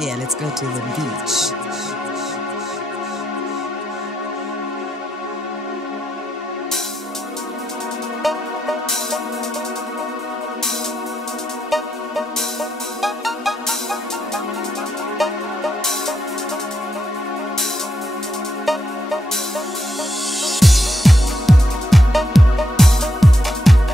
Yeah, let's go to the beach.